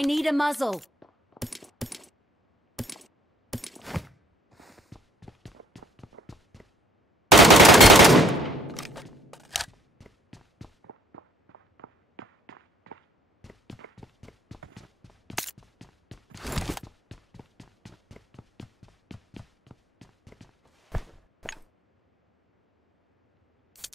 I need a muzzle.